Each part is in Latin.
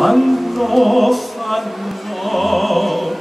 quando fa notte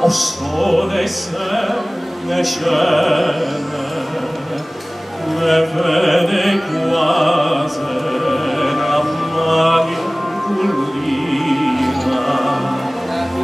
o sole se ne scene le vede quasi la maglia cullina.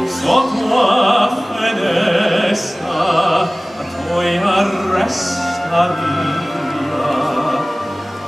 Sotto la fedesta a tuoi arresta via.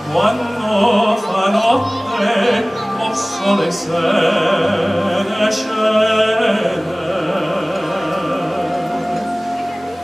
Quando fa notte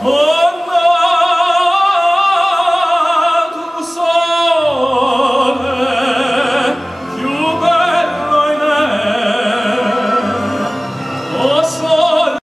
Oh!